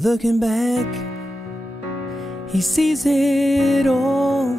Looking back, he sees it all.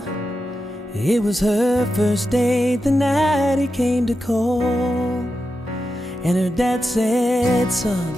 It was her first date the night he came to call. And her dad said, Son,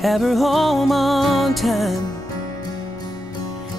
have her home on time.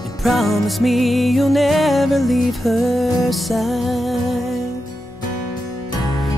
And promise me you'll never leave her side.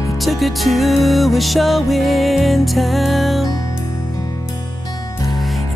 He took her to a show in town.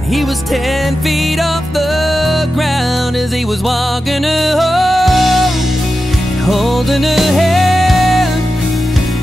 He was ten feet off the ground as he was walking home holding her hand.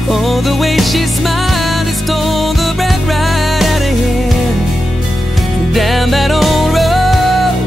Oh, the way she smiled, it stole the breath right out of him. Down that old road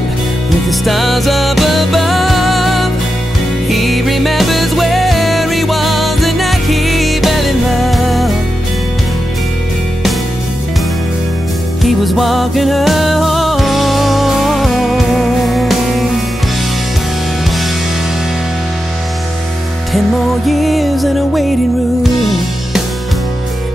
with the stars up above, he remembers where he was the night he fell in love. He was walking her Ten more years in a waiting room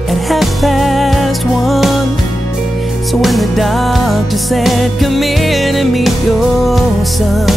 at half past one. So when the doctor said, Come in and meet your son,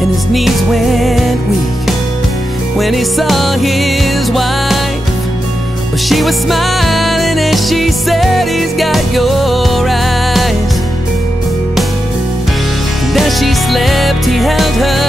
and his knees went weak when he saw his wife. Well, she was smiling as she said, He's got your eyes. And as she slept, he held her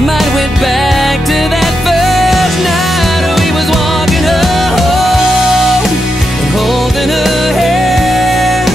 mind went back to that first night he was walking her home and holding her hand.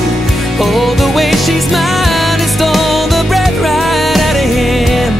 Oh, the way she smiled and stole the breath right out of him.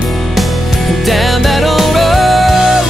Down that old road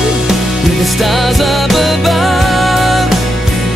with the stars up above,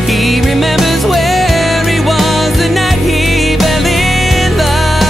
he remembers where he was the night he fell in love.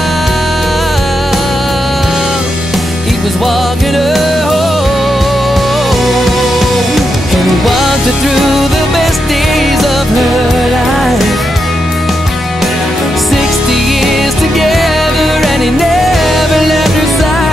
He was walking her through the best days of her life. Sixty years together and he never left her side.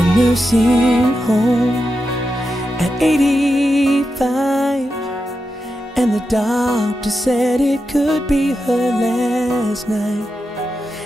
A nursing home at 85. And the doctor said it could be her last night.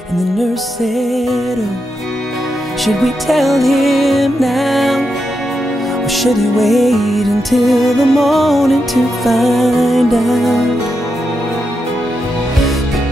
And the nurse said, Oh, should we tell him now? Or should he wait until the morning to find out?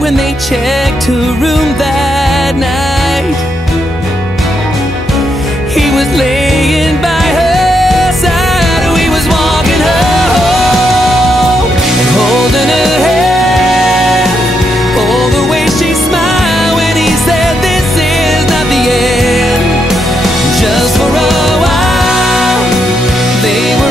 When they checked her room that night,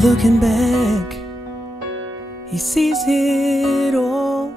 Looking back, he sees it all.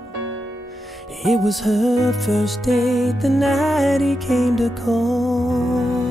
It was her first date the night he came to call.